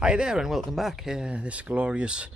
Hi there and welcome back uh, this glorious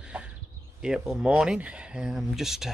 April morning. Um, just uh,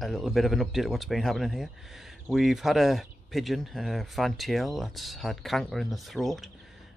a little bit of an update of what's been happening here. We've had a pigeon, a fantail, that's had canker in the throat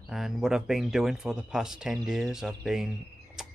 and what I've been doing for the past 10 days I've been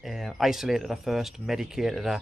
uh, isolated her first, medicated her,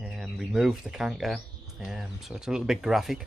um, removed the canker um, so it's a little bit graphic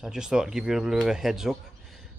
so I just thought I'd give you a little bit of a heads up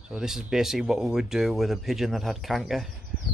so this is basically what we would do with a pigeon that had canker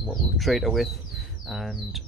what we would treat her with and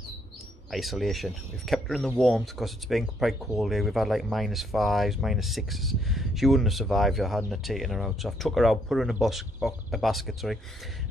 isolation. We've kept her in the warmth because it's been quite cold here. We've had like minus fives, minus sixes. She wouldn't have survived if I hadn't taken her out. So I've took her out, put her in a, bus, a basket, sorry,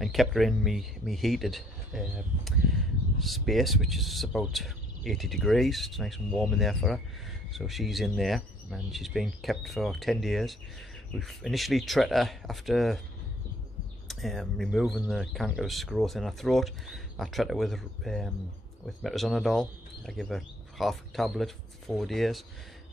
and kept her in me, me heated um, space, which is about 80 degrees. It's nice and warm in there for her. So she's in there and she's been kept for 10 days. We've initially treated her after um, removing the cankerous growth in her throat. I treat her with um, with metronidazole. I give her half a tablet for four days,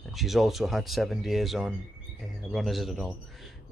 and she's also had seven days on uh, ranitidine.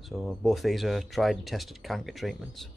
So both these are tried and tested canker treatments.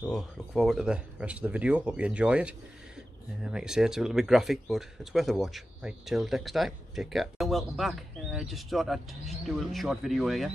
So look forward to the rest of the video. Hope you enjoy it. And like I say, it's a little bit graphic, but it's worth a watch. Right, till next time, take care. And welcome back. Uh, just thought I'd do a little short video here.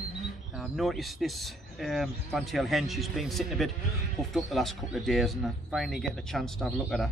I've noticed this um, fantail hen, she's been sitting a bit huffed up the last couple of days and I'm finally getting a chance to have a look at her.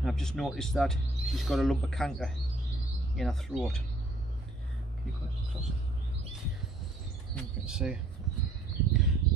And I've just noticed that she's got a lump of canker in her throat. Can you can see.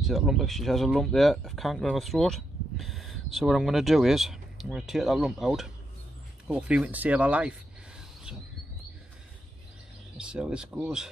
See that lump, she has a lump there of canker in her throat. So what I'm going to do is, I'm going to take that lump out. Hopefully we can save her life. So, let's see how this goes.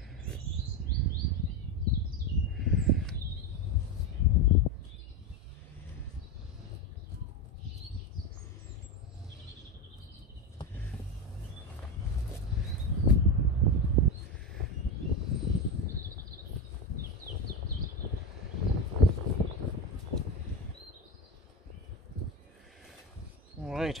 All right.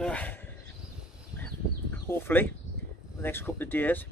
Uh, hopefully, the next couple of days,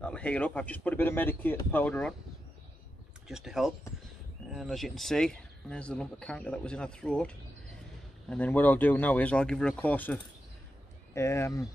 that'll heal up. I've just put a bit of medicated powder on, just to help. And as you can see, there's the lump of canker that was in her throat. And then what I'll do now is I'll give her a course of um,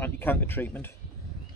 anti-canker treatment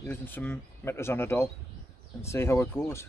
using some metronidazole and see how it goes.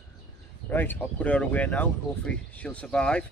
Right, I'll put her away now. Hopefully she'll survive.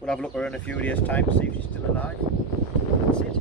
We'll have a look at her in a few days time to see if she's still alive. That's it.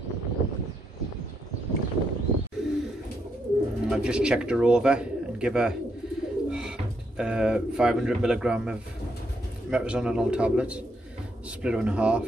I've just checked her over and give her uh, 500 milligram of metronidazole tablets. Split her in half.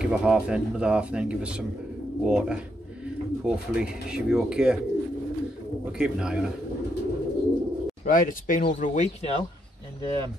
Give her half then, another half then give her some water. Hopefully she'll be okay. We'll keep an eye on her. Right, it's been over a week now and um,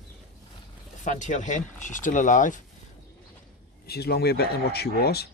fantail hen. She's still alive. She's a long way better than what she was.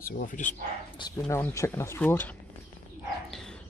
So if we just spin around and checking her throat.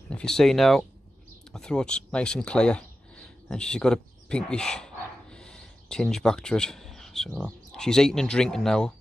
And if you see now, her throat's nice and clear. And she's got a pinkish tinge back to it. So she's eating and drinking now.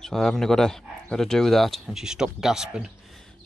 So I haven't got to, got to do that. And she stopped gasping.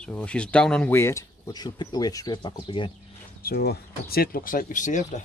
So she's down on weight, but she'll pick the weight straight back up again. So that's it, looks like we've saved her.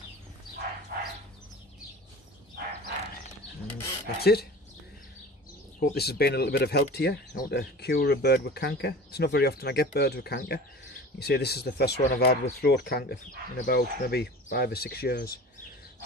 that's it. Hope this has been a little bit of help to you. How to cure a bird with canker. It's not very often I get birds with canker. You see this is the first one I've had with throat canker in about maybe five or six years.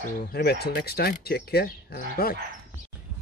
So anyway, till next time, take care and bye.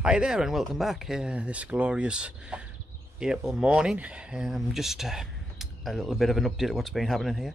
Hi there and welcome back uh, this glorious April morning. Um, just uh, a little bit of an update of what's been happening here.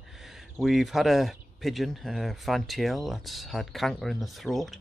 We've had a pigeon, a fantail, that's had canker in the throat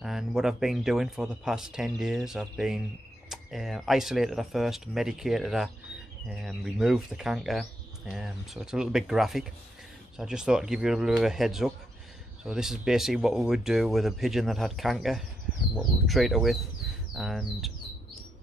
and what I've been doing for the past 10 days I've been uh, isolated her first, medicated her, um, removed the canker um, so it's a little bit graphic so I just thought I'd give you a little bit of a heads up so this is basically what we would do with a pigeon that had canker what we would treat her with and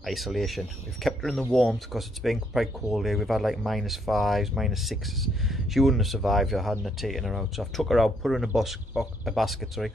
isolation. We've kept her in the warmth because it's been quite cold here. We've had like minus fives, minus sixes. She wouldn't have survived if I hadn't taken her out. So I've took her out, put her in a, bus, a basket, sorry,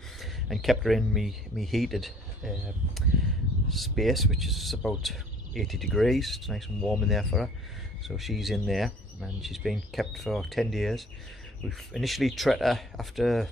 and kept her in me me heated um, space, which is about 80 degrees. It's nice and warm in there for her. So she's in there and she's been kept for 10 days. We've initially treated her after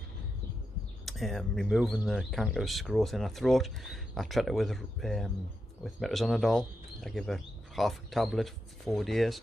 um, removing the cankerous growth in her throat. I treated her with um, with metronidazole. I give her half a tablet for four days,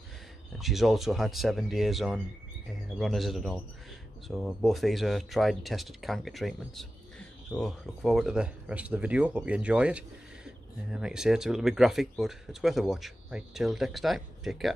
and she's also had seven days on uh, ranitidine. So both these are tried and tested canker treatments. So look forward to the rest of the video. Hope you enjoy it. Like I say, it's a little bit graphic, but it's worth a watch. Right, till next time, take care.